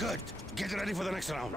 Good. Get ready for the next round.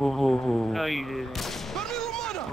Ooh. No, you didn't.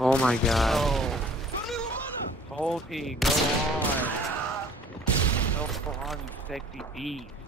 Oh my god. Oh. Holty, go on. Go on, you sexy beast.